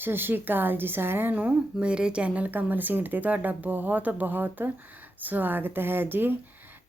ਸਤਿ ਸ਼੍ਰੀ ਅਕਾਲ ਜੀ ਸਾਰਿਆਂ ਨੂੰ। ਮੇਰੇ ਚੈਨਲ ਕਮਲ ਸੀਟ ਤੇ ਤੁਹਾਡਾ ਬਹੁਤ ਬਹੁਤ ਸਵਾਗਤ ਹੈ ਜੀ।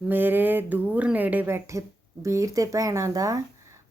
ਮੇਰੇ ਦੂਰ ਨੇੜੇ ਬੈਠੇ ਵੀਰ ਤੇ ਭੈਣਾਂ ਦਾ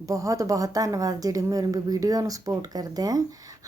ਬਹੁਤ ਬਹੁਤ ਧੰਨਵਾਦ ਜਿਹੜੇ ਮੇਰੀ ਵੀਡੀਓ ਨੂੰ ਸਪੋਰਟ ਕਰਦੇ ਆ।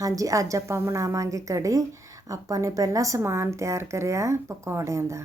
ਹਾਂਜੀ, ਅੱਜ ਆਪਾਂ ਬਣਾਵਾਂਗੇ ਕੜੀ। ਆਪਾਂ ਨੇ ਪਹਿਲਾਂ ਸਮਾਨ ਤਿਆਰ ਕਰਿਆ ਪਕੌੜਿਆਂ ਦਾ।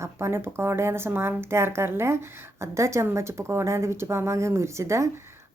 ਆਪਾਂ ਨੇ ਪਕੌੜਿਆਂ ਦਾ ਸਮਾਨ ਤਿਆਰ ਕਰ ਲਿਆ। ਅੱਧਾ ਚਮਚ ਪਕੌੜਿਆਂ ਦੇ ਵਿੱਚ ਪਾਵਾਂਗੇ ਮਿਰਚ ਦਾ,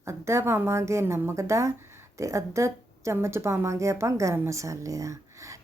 ਅੱਧਾ ਪਾਵਾਂਗੇ ਨਮਕ ਦਾ ਤੇ ਅੱਧਾ ਚਮਚ ਪਾਵਾਂਗੇ ਆਪਾਂ ਗਰਮ ਮਸਾਲੇ ਦਾ।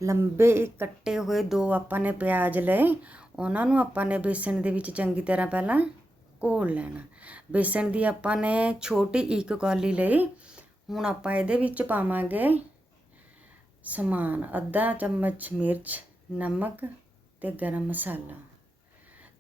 ਲੰਬੇ ਕੱਟੇ ਹੋਏ ਦੋ ਆਪਾਂ ਨੇ ਪਿਆਜ਼ ਲਏ, ਉਹਨਾਂ ਨੂੰ ਆਪਾਂ ਨੇ ਬੇਸਣ ਦੇ ਵਿੱਚ ਚੰਗੀ ਤਰ੍ਹਾਂ ਪਹਿਲਾਂ ਘੋਲ ਲੈਣਾ। ਬੇਸਣ ਦੀ ਆਪਾਂ ਨੇ ਛੋਟੀ ਇੱਕ ਕੌਲੀ ਲਈ, ਹੁਣ ਆਪਾਂ ਇਹਦੇ ਵਿੱਚ ਪਾਵਾਂਗੇ ਸਮਾਨ, ਅੱਧਾ ਚਮਚ ਮਿਰਚ, ਨਮਕ ਤੇ ਗਰਮ ਮਸਾਲਾ।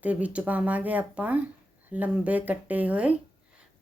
ਤੇ ਵਿੱਚ ਪਾਵਾਂਗੇ ਆਪਾਂ ਲੰਬੇ ਕੱਟੇ ਹੋਏ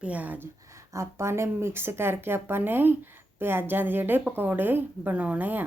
ਪਿਆਜ਼। ਆਪਾਂ ਨੇ ਮਿਕਸ ਕਰਕੇ ਆਪਾਂ ਨੇ ਪਿਆਜ਼ਾਂ ਦੇ ਜਿਹੜੇ ਪਕੌੜੇ ਬਣਾਉਣੇ ਆ।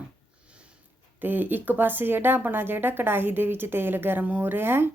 ਤੇ ਇੱਕ ਪਾਸੇ ਜਿਹੜਾ ਆਪਣਾ ਜਿਹੜਾ ਕੜਾਹੀ ਦੇ ਵਿੱਚ ਤੇਲ ਗਰਮ ਹੋ ਰਿਹਾ ਹੈ,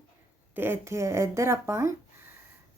ਤੇ ਇੱਥੇ ਇੱਧਰ ਆਪਾਂ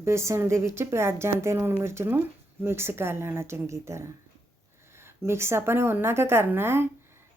ਬੇਸਣ ਦੇ ਵਿੱਚ ਪਿਆਜ਼ਾਂ ਤੇ ਲੂਣ ਮਿਰਚ ਨੂੰ ਮਿਕਸ ਕਰ ਲੈਣਾ ਚੰਗੀ ਤਰ੍ਹਾਂ। ਮਿਕਸ ਆਪਾਂ ਨੇ ਉਹਨਾਂ ਕੁ ਕਰਨਾ ਹੈ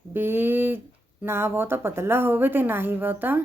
ਵੀ ਨਾ ਬਹੁਤਾ ਪਤਲਾ ਹੋਵੇ ਤੇ ਨਾ ਹੀ ਬਹੁਤਾ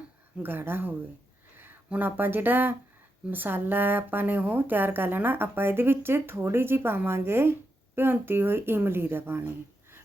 ਗਾੜਾ ਹੋਵੇ। ਹੁਣ ਆਪਾਂ ਜਿਹੜਾ ਮਸਾਲਾ ਆਪਾਂ ਨੇ ਉਹ ਤਿਆਰ ਕਰ ਲੈਣਾ, ਆਪਾਂ ਇਹਦੇ ਵਿੱਚ ਥੋੜੀ ਜੀ ਪਾਵਾਂਗੇ ਭਿਉਂਤੀ ਹੋਈ ਇਮਲੀ ਦਾ ਪਾਣੀ।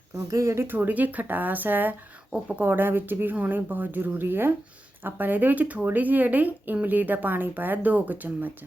ਕਿਉਂਕਿ ਜਿਹੜੀ ਥੋੜੀ ਜਿਹੀ ਖਟਾਸ ਹੈ, ਉਹ ਪਕੌੜਿਆਂ ਵਿੱਚ ਵੀ ਹੋਣੀ ਬਹੁਤ ਜ਼ਰੂਰੀ ਹੈ। ਆਪਾਂ ਇਹਦੇ ਵਿੱਚ ਥੋੜੀ ਜਿਹੀ ਜਿਹੜੀ ਇਮਲੀ ਦਾ ਪਾਣੀ ਪਾਇਆ 2 ਕੁ ਚਮਚ।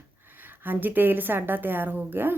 ਹਾਂਜੀ, ਤੇਲ ਸਾਡਾ ਤਿਆਰ ਹੋ ਗਿਆ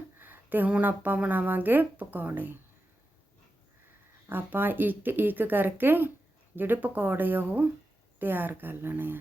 ਤੇ ਹੁਣ ਆਪਾਂ ਬਣਾਵਾਂਗੇ ਪਕੌੜੇ। ਆਪਾਂ ਇੱਕ ਇੱਕ ਕਰਕੇ ਜਿਹੜੇ ਪਕੌੜੇ ਉਹ ਤਿਆਰ ਕਰ ਲੈਣੇ ਆ।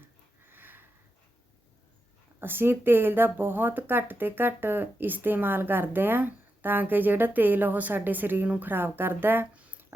ਅਸੀਂ ਤੇਲ ਦਾ ਬਹੁਤ ਘੱਟ ਤੇ ਘੱਟ ਇਸਤੇਮਾਲ ਕਰਦੇ ਆ। ਤਾਂ ਕਿ ਜਿਹੜਾ ਤੇਲ ਉਹ ਸਾਡੇ ਸਰੀਰ ਨੂੰ ਖਰਾਬ ਕਰਦਾ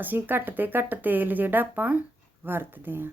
ਅਸੀਂ ਘੱਟ ਤੇ ਘੱਟ ਤੇਲ ਜਿਹੜਾ ਆਪਾਂ ਵਰਤਦੇ ਹਾਂ।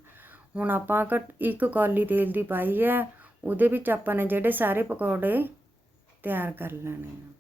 ਹੁਣ ਆਪਾਂ ਘੱਟ ਇੱਕ ਕੌਲੀ ਤੇਲ ਦੀ ਪਾਈ ਹੈ, ਉਹਦੇ ਵਿੱਚ ਆਪਾਂ ਨੇ ਜਿਹੜੇ ਸਾਰੇ ਪਕੌੜੇ ਤਿਆਰ ਕਰ ਲੈਣੇ ਆ।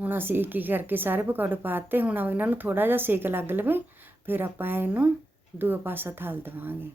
ਹੁਣ ਅਸੀਂ ਇੱਕ ਇੱਕ ਕਰਕੇ ਸਾਰੇ ਪਕੌੜੇ ਪਾਤੇ ਹੁਣ ਇਹਨਾਂ ਨੂੰ ਥੋੜਾ ਜਿਹਾ ਸੇਕ ਲੱਗ ਲਵੇ, ਫਿਰ ਆਪਾਂ ਇਹਨੂੰ ਦੂਏ ਪਾਸਾ ਥਲ ਦੇਵਾਂਗੇ।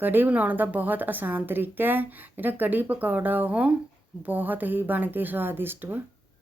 ਕੜੀ ਬਣਾਉਣ ਦਾ ਬਹੁਤ ਆਸਾਨ ਤਰੀਕਾ ਹੈ। ਜਿਹੜਾ ਕੜੀ ਪਕੌੜਾ ਉਹ ਬਹੁਤ ਹੀ ਬਣ ਕੇ ਸਵਾਦਿਸ਼ਟ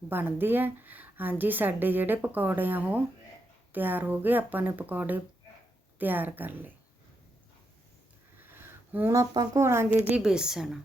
ਬਣਦੀ ਹੈ। ਹਾਂਜੀ, ਸਾਡੇ ਜਿਹੜੇ ਪਕੌੜੇ ਆ ਉਹ ਤਿਆਰ ਹੋ ਗਏ। ਆਪਾਂ ਨੇ ਪਕੌੜੇ ਤਿਆਰ ਕਰ ਲਏ। ਹੁਣ ਆਪਾਂ ਘੋਲਾਂਗੇ ਜੀ ਬੇਸਣ।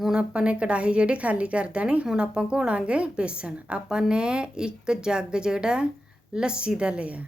ਹੁਣ ਆਪਾਂ ਨੇ ਕੜਾਹੀ ਜਿਹੜੀ ਖਾਲੀ ਕਰ ਦੇਣੀ, ਹੁਣ ਆਪਾਂ ਘੋਲਾਂਗੇ ਬੇਸਣ। ਆਪਾਂ ਨੇ ਇੱਕ ਜੱਗ ਜਿਹੜਾ ਲੱਸੀ ਦਾ ਲਿਆ।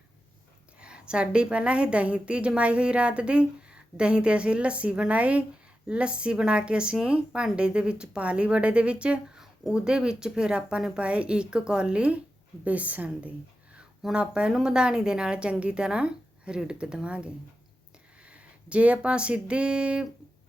ਸਾਡੀ ਪਹਿਲਾਂ ਇਹ ਦਹੀਂ ਤੀ ਜਮਾਈ ਹੋਈ ਰਾਤ ਦੀ। ਦਹੀਂ ਤੇ ਅਸੀਂ ਲੱਸੀ ਬਣਾਈ। ਲੱਸੀ ਬਣਾ ਕੇ ਅਸੀਂ ਭਾਂਡੇ ਦੇ ਵਿੱਚ ਪਾ ਲਈ ਵੜੇ ਦੇ ਵਿੱਚ। ਉਹਦੇ ਵਿੱਚ ਫਿਰ ਆਪਾਂ ਨੇ ਪਾਏ ਇੱਕ ਕੌਲੀ ਬੇਸਣ ਦੀ। ਹੁਣ ਆਪਾਂ ਇਹਨੂੰ ਮਧਾਣੀ ਦੇ ਨਾਲ ਚੰਗੀ ਤਰ੍ਹਾਂ ਰਿੜਕ ਦਵਾਂਗੇ। ਜੇ ਆਪਾਂ ਸਿੱਧੀ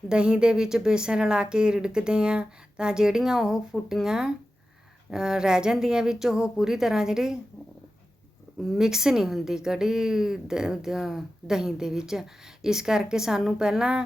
ਦਹੀਂ ਦੇ ਵਿੱਚ ਬੇਸਣ ਲਾ ਕੇ ਰਿੜਕਦੇ ਆ ਤਾਂ ਜਿਹੜੀਆਂ ਉਹ ਫੁੱਟੀਆਂ ਰਹਿ ਜਾਂਦੀਆਂ ਵਿੱਚ, ਉਹ ਪੂਰੀ ਤਰ੍ਹਾਂ ਜਿਹੜੀ ਮਿਕਸ ਨਹੀਂ ਹੁੰਦੀ ਕੜੀ ਦਹੀਂ ਦੇ ਵਿੱਚ। ਇਸ ਕਰਕੇ ਸਾਨੂੰ ਪਹਿਲਾਂ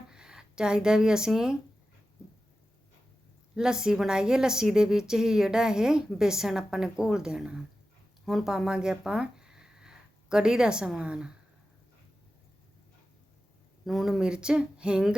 ਚਾਹੀਦਾ ਵੀ ਅਸੀਂ ਲੱਸੀ ਬਣਾਈਏ। ਲੱਸੀ ਦੇ ਵਿੱਚ ਹੀ ਜਿਹੜਾ ਇਹ ਬੇਸਣ ਆਪਾਂ ਨੇ ਘੋਲ ਦੇਣਾ। ਹੁਣ ਪਾਵਾਂਗੇ ਆਪਾਂ ਕੜੀ ਦਾ ਸਮਾਨ। ਨੂਣ ਮਿਰਚ, ਹਿੰਗ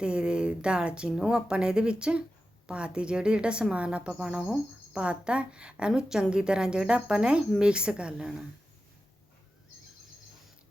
ਤੇ ਦਾਲਚੀਨੀ ਉਹ ਆਪਾਂ ਨੇ ਇਹਦੇ ਵਿੱਚ ਪਾਤੀ। ਜਿਹੜੀ ਜਿਹੜਾ ਸਮਾਨ ਆਪਾਂ ਪਾਣਾ ਉਹ ਪਾਤਾ, ਇਹਨੂੰ ਚੰਗੀ ਤਰ੍ਹਾਂ ਜਿਹੜਾ ਆਪਾਂ ਨੇ ਮਿਕਸ ਕਰ ਲੈਣਾ।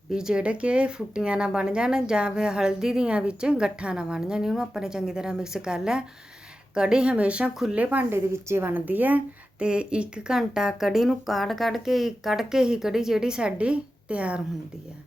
ਵੀ ਜਿਹੜੇ ਕਿ ਫੁੱਟੀਆਂ ਨਾ ਬਣ ਜਾਣ ਜਾਂ ਫਿਰ ਹਲਦੀ ਦੀਆਂ ਵਿੱਚ ਗੱਠਾਂ ਨਾ ਬਣ ਜਾਣ, ਇਹਨੂੰ ਆਪਾਂ ਨੇ ਚੰਗੀ ਤਰ੍ਹਾਂ ਮਿਕਸ ਕਰ ਲਿਆ। ਕੜੀ ਹਮੇਸ਼ਾ ਖੁੱਲੇ ਭਾਂਡੇ ਦੇ ਵਿੱਚ ਹੀ ਬਣਦੀ ਹੈ ਤੇ 1 ਘੰਟਾ ਕੜੀ ਨੂੰ ਕਾੜ ਕੱਢ ਕੇ ਕੱਢ ਕੇ ਹੀ ਕੜੀ ਜਿਹੜੀ ਸਾਡੀ ਤਿਆਰ ਹੁੰਦੀ ਹੈ।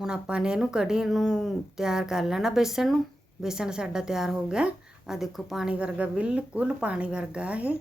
ਹੁਣ ਆਪਾਂ ਨੇ ਇਹਨੂੰ ਕੜੀ ਨੂੰ ਤਿਆਰ ਕਰ ਲੈਣਾ ਬੇਸਣ ਨੂੰ। ਬੇਸਣ ਸਾਡਾ ਤਿਆਰ ਹੋ ਗਿਆ। ਆ ਦੇਖੋ ਪਾਣੀ ਵਰਗਾ, ਬਿਲਕੁਲ ਪਾਣੀ ਵਰਗਾ ਇਹ।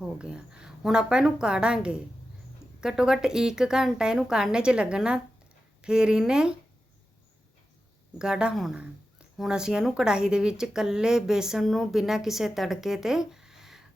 ਹੋ ਗਿਆ। ਹੁਣ ਆਪਾਂ ਇਹਨੂੰ ਕਾੜਾਂਗੇ। ਘੱਟੋ ਘੱਟ 1 ਘੰਟਾ ਇਹਨੂੰ ਕਾੜਨੇ 'ਚ ਲੱਗਣਾ, ਫਿਰ ਇਹਨੇ ਗਾੜਾ ਹੋਣਾ। ਹੁਣ ਅਸੀਂ ਇਹਨੂੰ ਕੜਾਹੀ ਦੇ ਵਿੱਚ ਕੱਲੇ ਬੇਸਣ ਨੂੰ ਬਿਨਾਂ ਕਿਸੇ ਤੜਕੇ ਤੇ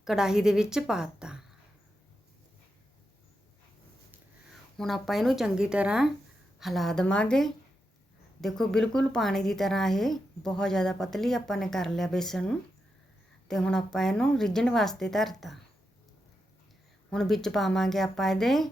ਕੜਾਹੀ ਦੇ ਵਿੱਚ ਪਾਤਾ ਹੁਣ ਆਪਾਂ ਇਹਨੂੰ ਚੰਗੀ ਤਰ੍ਹਾਂ ਹਿਲਾ ਦਵਾਂਗੇ। ਦੇਖੋ, ਬਿਲਕੁਲ ਪਾਣੀ ਦੀ ਤਰ੍ਹਾਂ ਇਹ ਬਹੁਤ ਜ਼ਿਆਦਾ ਪਤਲੀ ਆਪਾਂ ਨੇ ਕਰ ਲਿਆ ਬੇਸਣ ਨੂੰ। ਤੇ ਹੁਣ ਆਪਾਂ ਇਹਨੂੰ ਰਿੱਝਣ ਵਾਸਤੇ ਧਰਤਾ। ਹੁਣ ਵਿੱਚ ਪਾਵਾਂਗੇ ਆਪਾਂ ਇਹਦੇ।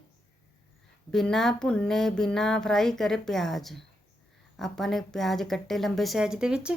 ਬਿਨਾ ਭੁੰਨੇ, ਬਿਨਾ ਫਰਾਈ ਕਰੇ ਪਿਆਜ਼। ਆਪਾਂ ਨੇ ਪਿਆਜ਼ ਕੱਟੇ ਲੰਬੇ ਸਾਈਜ਼ ਦੇ ਵਿੱਚ।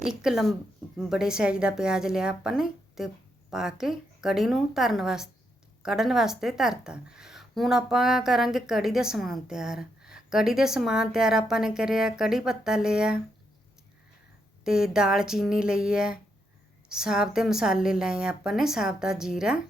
ਇੱਕ ਲੰਬ, ਬੜੇ ਸਾਈਜ਼ ਦਾ ਪਿਆਜ਼ ਲਿਆ ਆਪਾਂ ਨੇ ਤੇ ਪਾ ਕੇ ਕੜੀ ਨੂੰ ਧਰਨ ਵਾਸਤੇ ਕੜਨ ਵਾਸਤੇ ਧਰਤਾ। ਹੁਣ ਆਪਾਂ ਕਰਾਂਗੇ ਕੜੀ ਦਾ ਸਮਾਨ ਤਿਆਰ। ਕੜੀ ਦੇ ਸਮਾਨ ਤਿਆਰ ਆਪਾਂ ਨੇ ਕਰਿਆ, ਕੜੀ ਪੱਤਾ ਲਿਆ ਤੇ ਦਾਲ ਚੀਨੀ ਲਈ ਹੈ। ਸਾਬਤੇ ਮਸਾਲੇ ਲਏ ਆਪਾਂ ਨੇ ਸਾਬਤਾ ਜੀਰਾ।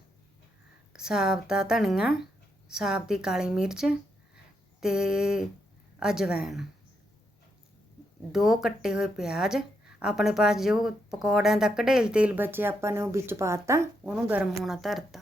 ਸਾਬਤਾ ਧਨੀਆ ਸਾਬਤੀ ਕਾਲੀ ਮਿਰਚ ਤੇ ਅਜਵਾਇਣ ਦੋ ਕੱਟੇ ਹੋਏ ਪਿਆਜ਼, ਆਪਣੇ ਪਾਸ ਜੋ ਪਕੌੜਿਆਂ ਦਾ ਕਢੇਲ ਤੇਲ ਬਚਿਆ ਆਪਾਂ ਨੇ ਉਹ ਵਿੱਚ ਪਾਤਾ ਉਹਨੂੰ ਗਰਮ ਹੋਣਾ ਧਰਤਾ।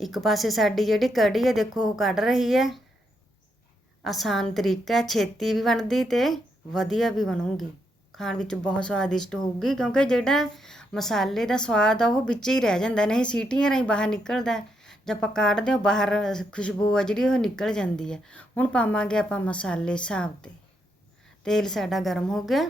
ਇੱਕ ਪਾਸੇ ਸਾਡੀ ਜਿਹੜੀ ਕੜੀ ਹੈ, ਦੇਖੋ ਉਹ ਕੱਢ ਰਹੀ ਹੈ। ਆਸਾਨ ਤਰੀਕਾ ਛੇਤੀ ਵੀ ਬਣਦੀ ਤੇ ਵਧੀਆ ਵੀ ਬਣੂਗੀ। ਖਾਣ ਵਿੱਚ ਬਹੁਤ ਸਵਾਦਿਸ਼ਟ ਹੋਊਗੀ, ਕਿਉਂਕਿ ਜਿਹੜਾ ਮਸਾਲੇ ਦਾ ਸਵਾਦ ਆ, ਉਹ ਵਿੱਚ ਹੀ ਰਹਿ ਜਾਂਦਾ, ਨਹੀਂ ਸੀਟੀਆਂ ਰਾਹੀਂ ਬਾਹਰ ਨਿਕਲਦਾ, ਜਾਂ ਆਪਾਂ ਕੱਢਦੇ ਹਾਂ, ਬਾਹਰ ਖੁਸ਼ਬੂ ਆ ਜਿਹੜੀ, ਉਹ ਨਿਕਲ ਜਾਂਦੀ ਹੈ ਹੁਣ ਪਾਵਾਂਗੇ ਆਪਾਂ ਮਸਾਲੇ ਹਿਸਾਬ ਤੇ। ਤੇਲ ਸਾਡਾ ਗਰਮ ਹੋ ਗਿਆ।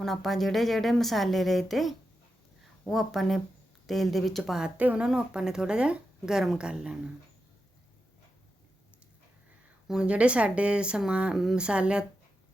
ਹੁਣ ਆਪਾਂ ਜਿਹੜੇ ਜਿਹੜੇ ਮਸਾਲੇ ਲਏ ਤੇ, ਉਹ ਆਪਾਂ ਨੇ ਤੇਲ ਦੇ ਵਿੱਚ ਪਾ ਦਿੱਤੇ, ਉਹਨਾਂ ਨੂੰ ਆਪਾਂ ਨੇ ਥੋੜਾ ਜਿਹਾ ਗਰਮ ਕਰ ਲੈਣਾ। ਹੁਣ ਜਿਹੜੇ ਸਾਡੇ ਸਮਾ ਮਸਾਲੇ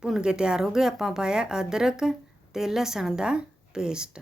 ਭੁੰਨ ਕੇ ਤਿਆਰ ਹੋ ਗਏ। ਆਪਾਂ ਪਾਇਆ ਅਦਰਕ ਤੇ ਲਸਣ ਦਾ ਪੇਸਟ।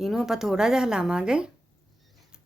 ਇਹਨੂੰ ਆਪਾਂ ਥੋੜਾ ਜਿਹਾ ਹਿਲਾਵਾਂਗੇ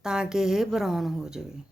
ਤਾਂ ਕਿ ਇਹ ਬਰਾਊਨ ਹੋ ਜਾਵੇ।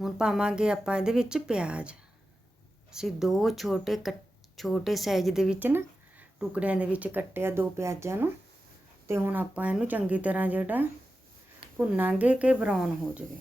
ਹੁਣ ਪਾਵਾਂਗੇ ਆਪਾਂ ਇਹਦੇ ਵਿੱਚ ਪਿਆਜ਼। ਅਸੀਂ ਦੋ ਛੋਟੇ ਕੱਟ, ਛੋਟੇ ਸਾਈਜ਼ ਦੇ ਵਿੱਚ ਨਾ ਟੁਕੜਿਆਂ ਦੇ ਵਿੱਚ ਕੱਟਿਆ ਦੋ ਪਿਆਜ਼ਾਂ ਨੂੰ ਤੇ ਹੁਣ ਆਪਾਂ ਇਹਨੂੰ ਚੰਗੀ ਤਰ੍ਹਾਂ ਜਿਹੜਾ ਭੁੰਨਾਂਗੇ ਕਿ ਬਰਾਊਨ ਹੋ ਜਾਵੇ।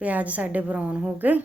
ਪਿਆਜ਼ ਸਾਡੇ ਬਰਾਊਨ ਹੋ ਗਏ।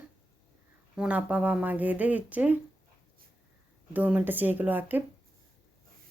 ਹੁਣ ਆਪਾਂ ਪਾਵਾਂਗੇ ਇਹਦੇ ਵਿੱਚ 2 ਮਿੰਟ ਸੇਕ ਲਵਾ ਕੇ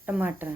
ਟਮਾਟਰ।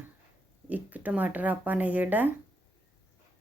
ਇੱਕ ਟਮਾਟਰ ਆਪਾਂ ਨੇ ਜਿਹੜਾ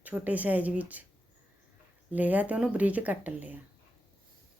ਛੋਟੇ ਸਾਈਜ਼ ਵਿੱਚ ਲਿਆ ਤੇ ਉਹਨੂੰ ਬਰੀਕ ਕੱਟ ਲਿਆ।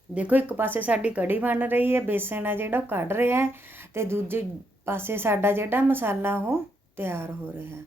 ਦੇਖੋ ਇੱਕ ਪਾਸੇ ਸਾਡੀ ਕੜੀ ਬਣ ਰਹੀ ਹੈ, ਬੇਸਣ ਆ ਜਿਹੜਾ ਉਹ ਕੱਢ ਰਿਹਾ ਹੈ ਤੇ ਦੂਜੇ ਪਾਸੇ ਸਾਡਾ ਜਿਹੜਾ ਮਸਾਲਾ ਉਹ ਤਿਆਰ ਹੋ ਰਿਹਾ ਹੈ।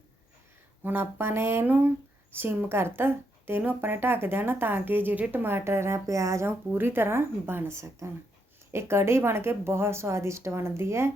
ਹੁਣ ਆਪਾਂ ਨੇ ਇਹਨੂੰ ਸਿਮ ਕਰਤਾ ਤੇ ਇਹਨੂੰ ਆਪਣੇ ਢੱਕ ਦੇਣਾ ਤਾਂ ਕਿ ਜਿਹੜੇ ਟਮਾਟਰ ਆ, ਪਿਆਜ਼ ਆ, ਉਹ ਪੂਰੀ ਤਰ੍ਹਾਂ ਬਣ ਸਕਣ। ਇਹ ਕੜੀ ਬਣ ਕੇ ਬਹੁਤ ਸਵਾਦਿਸ਼ਟ ਬਣਦੀ ਹੈ।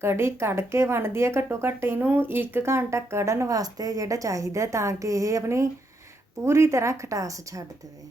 ਕੜੀ ਕੱਢ ਕੇ ਬਣਦੀ ਹੈ, ਘੱਟੋ ਘੱਟ ਇਹਨੂੰ 1 ਘੰਟਾ ਕੜਨ ਵਾਸਤੇ ਜਿਹੜਾ ਚਾਹੀਦਾ ਤਾਂ ਕਿ ਇਹ ਆਪਣੀ ਪੂਰੀ ਤਰ੍ਹਾਂ ਖਟਾਸ ਛੱਡ ਦੇਵੇ।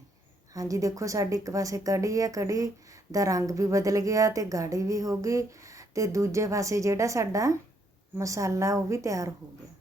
ਹਾਂਜੀ, ਦੇਖੋ ਸਾਡੀ ਇੱਕ ਪਾਸੇ ਕੜੀ ਹੈ, ਕੜੀ ਦਾ ਰੰਗ ਵੀ ਬਦਲ ਗਿਆ ਤੇ ਗਾੜੀ ਵੀ ਹੋ ਗਈ ਤੇ ਦੂਜੇ ਪਾਸੇ ਜਿਹੜਾ ਸਾਡਾ ਮਸਾਲਾ ਉਹ ਵੀ ਤਿਆਰ ਹੋ ਗਿਆ।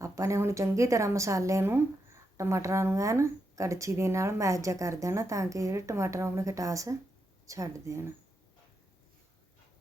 ਆਪਾਂ ਨੇ ਹੁਣ ਚੰਗੀ ਤਰ੍ਹਾਂ ਮਸਾਲੇ ਨੂੰ ਟਮਾਟਰਾਂ ਨੂੰ ਐਨ ਕੜਛੀ ਦੇ ਨਾਲ ਮੈਸ਼ ਕਰ ਦੇਣਾ ਤਾਂ ਕਿ ਜਿਹੜੇ ਟਮਾਟਰ ਆਪਣੀ ਖਟਾਸ ਛੱਡ ਦੇਣ।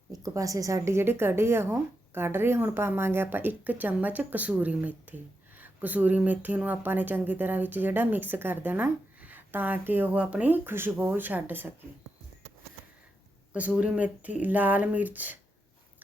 ਇੱਕ ਪਾਸੇ ਸਾਡੀ ਜਿਹੜੀ ਕੜੀ ਆ ਉਹ ਕੱਢ ਰਹੀ ਹੁਣ ਪਾਵਾਂਗੇ ਆਪਾਂ ਇੱਕ ਚਮਚ ਕਸੂਰੀ ਮੇਥੀ। ਕਸੂਰੀ ਮੇਥੀ ਨੂੰ ਆਪਾਂ ਨੇ ਚੰਗੀ ਤਰ੍ਹਾਂ ਵਿੱਚ ਜਿਹੜਾ ਮਿਕਸ ਕਰ ਦੇਣਾ ਤਾਂ ਕਿ ਉਹ ਆਪਣੀ ਖੁਸ਼ਬੂ ਛੱਡ ਸਕੇ। ਕਸੂਰੀ ਮੇਥੀ, ਲਾਲ ਮਿਰਚ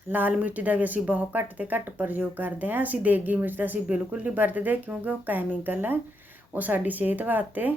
ਲਾਲ ਮਿਰਚ ਦਾ ਵੀ ਅਸੀਂ ਬਹੁਤ ਘੱਟ ਤੇ ਘੱਟ ਪ੍ਰਯੋਗ ਕਰਦੇ ਹਾਂ। ਅਸੀਂ ਦੇਗੀ ਮਿਰਚ ਦਾ ਅਸੀਂ ਬਿਲਕੁਲ ਨਹੀਂ ਵਰਤਦੇ ਕਿਉਂਕਿ ਉਹ ਕੈਮੀਕਲ ਹੈ ਉਹ ਸਾਡੀ ਸਿਹਤ ਵਾਸਤੇ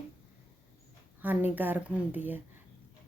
ਹਾਨੀਕਾਰਕ ਹੁੰਦੀ ਹੈ।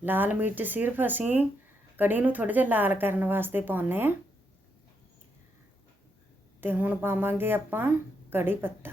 ਲਾਲ ਮਿਰਚ ਸਿਰਫ ਅਸੀਂ ਕੜੀ ਨੂੰ ਥੋੜਾ ਜਿਹਾ ਲਾਲ ਕਰਨ ਵਾਸਤੇ ਪਾਉਂਦੇ ਆ ਤੇ ਹੁਣ ਪਾਵਾਂਗੇ ਆਪਾਂ ਕੜੀ ਪੱਤਾ।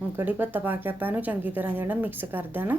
ਹੁਣ ਕੜੀ ਪੱਤਾ ਪਾ ਕੇ ਆਪਾਂ ਇਹਨੂੰ ਚੰਗੀ ਤਰ੍ਹਾਂ ਜਿਹੜਾ ਮਿਕਸ ਕਰ ਦੇਣਾ,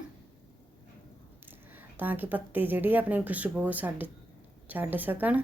ਤਾਂ ਕਿ ਪੱਤੇ ਜਿਹੜੀ ਆਪਣੀ ਖੁਸ਼ਬੂ ਛੱਡ ਛੱਡ ਸਕਣ।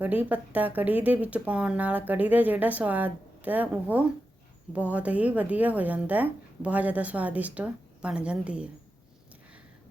ਕੜੀ ਪੱਤਾ ਕੜੀ ਦੇ ਵਿੱਚ ਪਾਉਣ ਨਾਲ ਕੜੀ ਦਾ ਜਿਹੜਾ ਸਵਾਦ ਹੈ, ਉਹ ਬਹੁਤ ਹੀ ਵਧੀਆ ਹੋ ਜਾਂਦਾ ਹੈ, ਬਹੁਤ ਜ਼ਿਆਦਾ ਸਵਾਦਿਸ਼ਟ ਬਣ ਜਾਂਦੀ ਹੈ।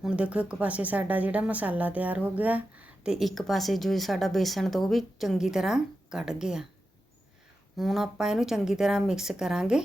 ਹੁਣ ਦੇਖੋ ਇੱਕ ਪਾਸੇ ਸਾਡਾ ਜਿਹੜਾ ਮਸਾਲਾ ਤਿਆਰ ਹੋ ਗਿਆ ਤੇ ਇੱਕ ਪਾਸੇ ਜੋ ਸਾਡਾ ਬੇਸਣ ਤੋਂ ਉਹ ਵੀ ਚੰਗੀ ਤਰ੍ਹਾਂ ਕੱਢ ਗਿਆ। ਹੁਣ ਆਪਾਂ ਇਹਨੂੰ ਚੰਗੀ ਤਰ੍ਹਾਂ ਮਿਕਸ ਕਰਾਂਗੇ।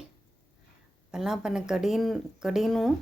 ਪਹਿਲਾਂ ਆਪਾਂ ਨੇ ਕੜੀ ਕੜੀ ਨੂੰ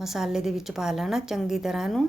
ਮਸਾਲੇ ਦੇ ਵਿੱਚ ਪਾ ਲੈਣਾ, ਚੰਗੀ ਤਰ੍ਹਾਂ ਇਹਨੂੰ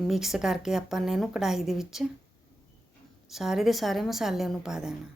ਮਿਕਸ ਕਰਕੇ ਆਪਾਂ ਨੇ ਇਹਨੂੰ ਕੜਾਹੀ ਦੇ ਵਿੱਚ ਸਾਰੇ ਦੇ ਸਾਰੇ ਮਸਾਲਿਆਂ ਨੂੰ ਪਾ ਦੇਣਾ।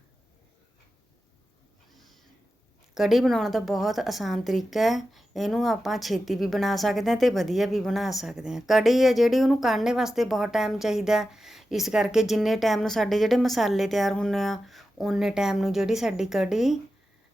ਕੜੀ ਬਣਾਉਣ ਦਾ ਬਹੁਤ ਆਸਾਨ ਤਰੀਕਾ ਹੈ। ਇਹਨੂੰ ਆਪਾਂ ਛੇਤੀ ਵੀ ਬਣਾ ਸਕਦੇ ਹਾਂ ਤੇ ਵਧੀਆ ਵੀ ਬਣਾ ਸਕਦੇ ਹਾਂ। ਕੜੀ ਹੈ ਜਿਹੜੀ ਉਹਨੂੰ ਕਾੜਨੇ ਵਾਸਤੇ ਬਹੁਤ ਟਾਈਮ ਚਾਹੀਦਾ ਇਸ ਕਰਕੇ ਜਿੰਨੇ ਟਾਈਮ ਨੂੰ ਸਾਡੇ ਜਿਹੜੇ ਮਸਾਲੇ ਤਿਆਰ ਹੁੰਦੇ ਆ ਉਨੇ ਟਾਈਮ ਨੂੰ ਜਿਹੜੀ ਸਾਡੀ ਕੜੀ,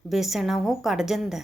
ਬੇਸਣ ਆ ਉਹ ਕੱਢ ਜਾਂਦਾ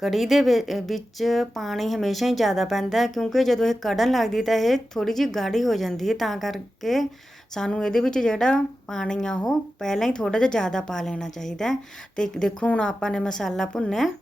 ਕੜੀ ਦੇ ਵਿੱਚ ਪਾਣੀ ਹਮੇਸ਼ਾ ਹੀ ਜ਼ਿਆਦਾ ਪੈਂਦਾ ਕਿਉਂਕਿ ਜਦੋਂ ਇਹ ਕੜਨ ਲੱਗਦੀ ਤਾਂ ਇਹ ਥੋੜ੍ਹੀ ਜਿਹੀ ਗਾੜੀ ਹੋ ਜਾਂਦੀ ਹੈ, ਤਾਂ ਕਰਕੇ ਸਾਨੂੰ ਇਹਦੇ ਵਿੱਚ ਜਿਹੜਾ ਪਾਣੀ ਆ ਉਹ ਪਹਿਲਾਂ ਹੀ ਥੋੜ੍ਹਾ ਜਿਹਾ ਜ਼ਿਆਦਾ ਪਾ ਲੈਣਾ ਚਾਹੀਦਾ ਅਤੇ ਦੇਖੋ, ਹੁਣ ਆਪਾਂ ਨੇ ਮਸਾਲਾ ਭੁੰਨਿਆ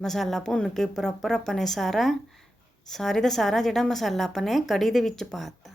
ਮਸਾਲਾ ਭੁੰਨ ਕੇ ਪ੍ਰੋਪਰ ਆਪਾਂ ਨੇ ਸਾਰਾ, ਸਾਰੇ ਦਾ ਸਾਰਾ ਜਿਹੜਾ ਮਸਾਲਾ ਆਪਾਂ ਨੇ ਕੜੀ ਦੇ ਵਿੱਚ ਪਾ ਦਿੱਤਾ।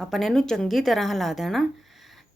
ਆਪਾਂ ਨੇ ਇਹਨੂੰ ਚੰਗੀ ਤਰ੍ਹਾਂ ਹਿਲਾ ਦੇਣਾ।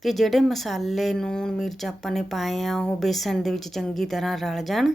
ਕਿ ਜਿਹੜੇ ਮਸਾਲੇ, ਨੂਣ, ਮਿਰਚ ਆਪਾਂ ਨੇ ਪਾਏ ਆ, ਉਹ ਬੇਸਣ ਦੇ ਵਿੱਚ ਚੰਗੀ ਤਰ੍ਹਾਂ ਰਲ ਜਾਣ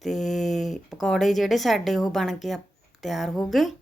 ਤੇ ਪਕੌੜੇ ਜਿਹੜੇ ਸਾਡੇ ਉਹ ਬਣ ਕੇ ਆਪ- ਤਿਆਰ ਹੋ ਗਏ।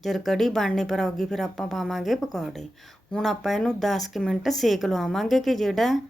ਜਦ ਕੜੀ ਬਣਨੇ ਪਰ ਆਉਗੀ ਫਿਰ ਆਪਾਂ ਪਾਵਾਂਗੇ ਪਕੌੜੇ। ਹੁਣ ਆਪਾਂ ਇਹਨੂੰ 10 ਕੁ ਮਿੰਟ ਸੇਕ ਲਵਾਵਾਂਗੇ ਕਿ ਜਿਹੜਾ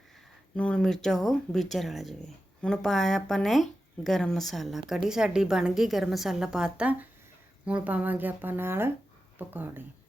ਨੂਣ, ਮਿਰਚ ਉਹ ਵਿੱਚ ਰਲ ਜਾਵੇ। ਹੁਣ ਪਾਇਆ ਆਪਾਂ ਨੇ ਗਰਮ ਮਸਾਲਾ। ਕੜੀ ਸਾਡੀ ਬਣ ਗਈ, ਗਰਮ ਮਸਾਲਾ ਪਾਤਾ ਹੁਣ ਪਾਵਾਂਗੇ ਆਪਾਂ ਨਾਲ ਪਕੌੜੇ।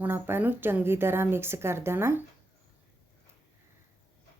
ਹੁਣ ਆਪਾਂ ਇਹਨੂੰ ਚੰਗੀ ਤਰ੍ਹਾਂ ਮਿਕਸ ਕਰ ਦੇਣਾ।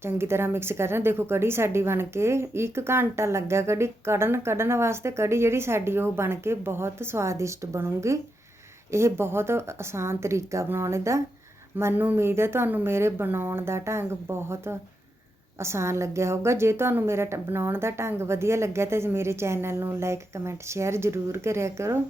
ਚੰਗੀ ਤਰ੍ਹਾਂ ਮਿਕਸ ਕਰ ਦੇਣਾ। ਦੇਖੋ ਕੜੀ ਸਾਡੀ ਬਣ ਕੇ 1 ਘੰਟਾ ਲੱਗਾ ਕੜੀ ਕੜਨ ਕੱਢਣ ਵਾਸਤੇ ਕੜੀ ਜਿਹੜੀ ਸਾਡੀ ਉਹ ਬਣ ਕੇ ਬਹੁਤ ਸਵਾਦਿਸ਼ਟ ਬਣੂਗੀ। ਇਹ ਬਹੁਤ ਆਸਾਨ ਤਰੀਕਾ ਬਣਾਉਣ ਦਾ। ਮੈਨੂੰ ਉਮੀਦ ਹੈ ਤੁਹਾਨੂੰ ਮੇਰੇ ਬਣਾਉਣ ਦਾ ਢੰਗ ਬਹੁਤ ਆਸਾਨ ਲੱਗਿਆ ਹੋਊਗਾ। ਜੇ ਤੁਹਾਨੂੰ ਮੇਰਾ ਟ- ਬਣਾਉਣ ਦਾ ਢੰਗ ਵਧੀਆ ਲੱਗਿਆ ਤਾਂ ਮੇਰੇ ਚੈਨਲ ਨੂੰ ਲਾਈਕ ਕਮੈਂਟ ਸ਼ੇਅਰ ਜ਼ਰੂਰ ਕਰਿਆ ਕਰੋ।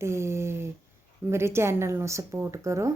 ਤੇ ਮੇਰੇ ਚੈਨਲ ਨੂੰ ਸਪੋਰਟ ਕਰੋ।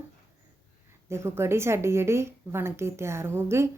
ਦੇਖੋ ਕੜੀ ਸਾਡੀ ਜਿਹੜੀ ਬਣ ਕੇ ਤਿਆਰ ਹੋ ਗਈ।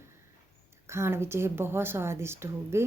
ਖਾਣ ਵਿੱਚ ਇਹ ਬਹੁਤ ਸਵਾਦਿਸ਼ਟ ਹੋਊਗੀ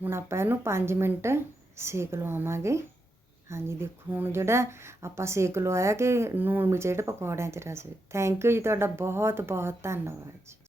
ਹੁਣ ਆਪਾਂ ਇਹਨੂੰ 5 ਮਿੰਟ ਸੇਕ ਲਵਾਵਾਂਗੇ। ਹਾਂਜੀ, ਦੇਖੋ ਹੁਣ ਜਿਹੜਾ ਆਪਾਂ ਸੇਕ ਲਵਾਇਆ ਕਿ ਨੂਣ ਮਿਰਚ, ਜਿਹੜੇ ਪਕੌੜਿਆਂ 'ਚ ਰਸ। ਥੈਂਕ ਯੂ ਜੀ, ਤੁਹਾਡਾ ਬਹੁਤ ਬਹੁਤ ਧੰਨਵਾਦ ਜੀ।